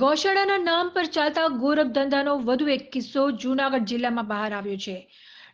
ગૌશાળાના નામ પર ચાલતા ગોરખ ધંધાનો વધુ એક કિસ્સો જૂનાગઢ જિલ્લામાં બહાર આવ્યો છે.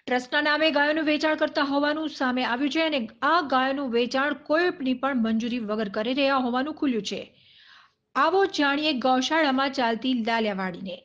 ટ્રસ્ટના નામે ગાયોનું વેચાણ કરતા હોવાનું સામે આવ્યું છે અને આ ગાયોનું વેચાણ કોઈપની પણ મંજૂરી વગર કરી રહ્યા હોવાનું ખુલ્યું છે. આવો જાણીએ ગૌશાળામાં ચાલતી લાલિયાવાડીને.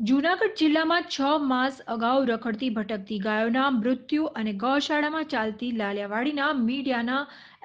જૂનાગઢ જિલ્લામાં છ માસ અગાઉ રખડતી ભટકતી ગાયોના મૃત્યુ અને ગૌશાળામાં ચાલતી લાલિયાવાડીના મીડિયાના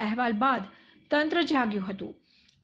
અહેવાલ બાદ તંત્ર જાગ્યું હતું.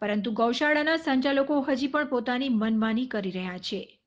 પરંતુ ગૌશાળાના સંચાલકો હજી પણ પોતાની મનમાની કરી રહ્યા છે.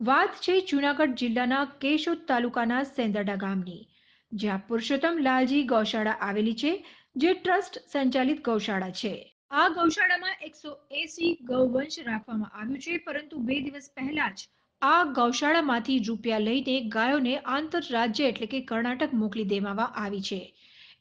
વાત છે જૂનાગઢ જિલ્લાના કેશોદ તાલુકાના સેંદરડા ગામની, જ્યાં પુરુષોત્તમ લાલજી ગૌશાળા આવેલી છે, જે ટ્રસ્ટ સંચાલિત ગૌશાળા છે. આ ગૌશાળામાં એકસો એસી ગૌવંશ રાખવામાં આવ્યું છે, પરંતુ બે દિવસ પહેલા જ આ ગૌશાળામાંથી રૂપિયા લઈને ગાયોને આંતરરાજ્ય એટલે કે કર્ણાટક મોકલી દેવામાં આવી છે.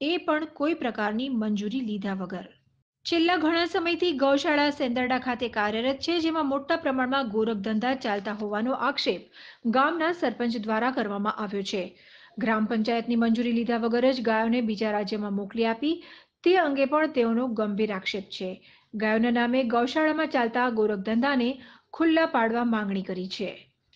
એ પણ કોઈ પ્રકારની મંજૂરી લીધા વગર. છેલ્લા ઘણા સમયથી ગૌશાળા સેંદરડા ખાતે કાર્યરત છે, જેમાં મોટા પ્રમાણમાં ગોરખ ધંધા ચાલતા હોવાનો આક્ષેપ ગામના સરપંચ દ્વારા કરવામાં આવ્યો છે. ગ્રામ પંચાયતની મંજૂરી લીધા વગર જ ગાયોને બીજા રાજ્યમાં મોકલી આપી તે અંગે પણ તેઓનો ગંભીર આક્ષેપ છે. ગાયોના નામે ગૌશાળામાં ચાલતા ગોરખ ધંધાને ખુલ્લા પાડવા માંગણી કરી છે.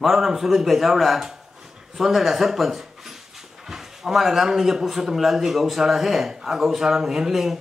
મારું નામ સુરજભાઈ ચાવડા, સોંદરડા સરપંચ. અમારા ગામની જે પુરુષોત્તમ લાલજી ગૌશાળા છે, આ ગૌશાળાનું હેન્ડલિંગ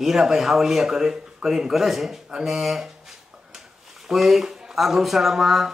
હીરાભાઈ હાવલિયા કરે, કરીને કરે છે અને કોઈ આ ગૌશાળામાં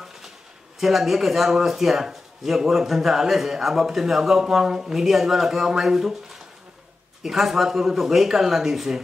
છેલ્લા બે કે ચાર વર્ષ થયા જે ગોરખ ધંધા હાલે છે, આ બાબતે મેં અગાઉ પણ મીડિયા દ્વારા કહેવામાં આવ્યું હતું. એ ખાસ વાત કરું તો ગઈકાલના દિવસે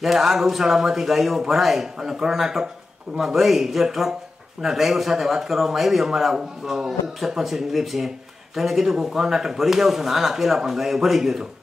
જ્યારે આ ગૌશાળામાંથી ગાયો ભરાઈ અને કર્ણાટકમાં ગઈ, જે ટ્રકના ડ્રાઈવર સાથે વાત કરવામાં આવી, અમારા ઉપ- ઉપસરપંચ શ્રી દિલીપસિંહ તેણે કીધું કે કર્ણાટક ભરી જાઉં છું ને આના પહેલાં પણ ગાયો ભરી ગયો હતો.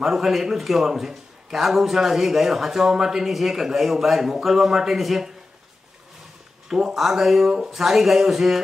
મારું ખાલી એટલું જ કહેવાનું છે. કે આ ગૌશાળા છે, ગાયો સાચવવા માટેની છે કે ગાયો બહાર મોકલવા માટેની છે? તો આ ગાયો, સારી ગાયો છે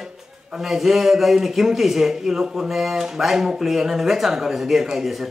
અને જે ગાયોની કિંમતી છે, એ લોકોને બહાર મોકલી અને એને વેચાણ કરે છે ગેરકાયદેસર.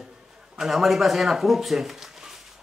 અને અમારી પાસે એના પ્રૂફ છે.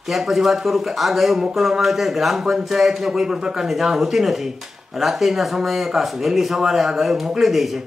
ત્યાર પછી વાત કરું કે આ ગાયો મોકલવામાં આવે ત્યારે ગ્રામ પંચાયતને કોઈ પણ પ્રકારની જાણ હોતી નથી. રાત્રિના સમયે કાં વહેલી સવારે આ ગાયો મોકલી દે છે.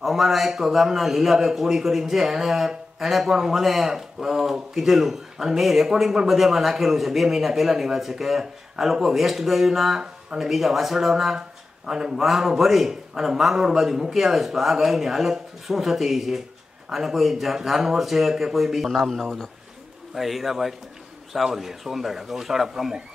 અમારા એક ગામના લીલાભાઈ કોળી કરીને છે, એણે એણે પણ મને કીધેલું. અને મેં રેકોર્ડિંગ પણ બધામાં નાખેલું છે. બે મહિના પહેલાંની વાત છે કે આ લોકો વેસ્ટ ગાયુના અને બીજા વાસળાઓના અને વાહનો ભરી અને માંગરોળ બાજુ મૂકી આવે છે. તો આ ગાયોની હાલત શું થતી છે? અને કોઈ જાનવર છે કે કોઈ બીજું? નામ ન હતો. ભાઈ હીરાભાઈ સાવલિયા સોંદરડા ગૌશાળા પ્રમુખ.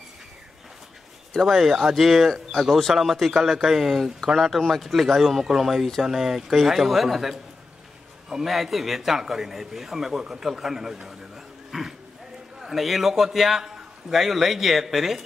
એટલે ભાઈ આજે આ ગૌશાળામાંથી કાલે કઈ કર્ણાટકમાં કેટલી ગાયો મોકલવામાં આવી છે અને કઈ રીતે મોકલવામાં સાહેબ? અમે અહીંથી વેચાણ કરીને આપી. અમે કોઈ કતલખાને નથી જવા દેતા. અને એ લોકો ત્યાં ગાયો લઈ ગયા એક ફેરી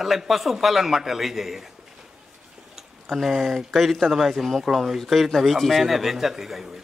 એટલે પશુપાલન માટે લઈ જઈએ. અને કઈ રીતના તમે અહીંથી મોકલવામાં આવી કઈ રીતના વેચી છે એને વેચાતી ગાયો હોય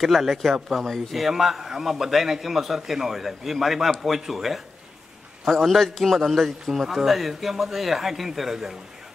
કેટલા લેખે આપવામાં આવી છે? એમાં આમાં બધાની કિંમત સરખી ન હોય સાહેબ. એ મારી પાસે પહોંચ્યું હે. અંદાજ અંદાજિત કિંમત અંદાજિત કિંમત? અંદાજિત કિંમત એ સાઠ ઇંતેર હજાર રૂપિયા.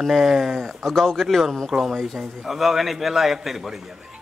અને અગાઉ કેટલી વાર મોકલવામાં આવી છે અહીંથી? અગાઉ એની પહેલા એક ફેરી ભરી ગયા હતા.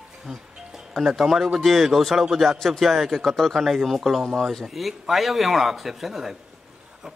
અને તમારી ઉપર જે ગૌશાળા ઉપર જે આક્ષેપ થયા છે કે કતલખાના અહીંથી મોકલવામાં આવે છે? એ પાયાવી હમણાં આક્ષેપ છે ને સાહેબ.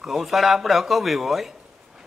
ગૌશાળા આપણે હકવવી હોય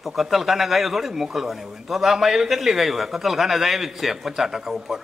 તો કતલખાના ગાયો થોડી મોકલવાની હોય. તો આમાં એવી કેટલી ગાયો હોય? કતલખાના જાય એવી જ છે, પચાસ ટકા ઉપર.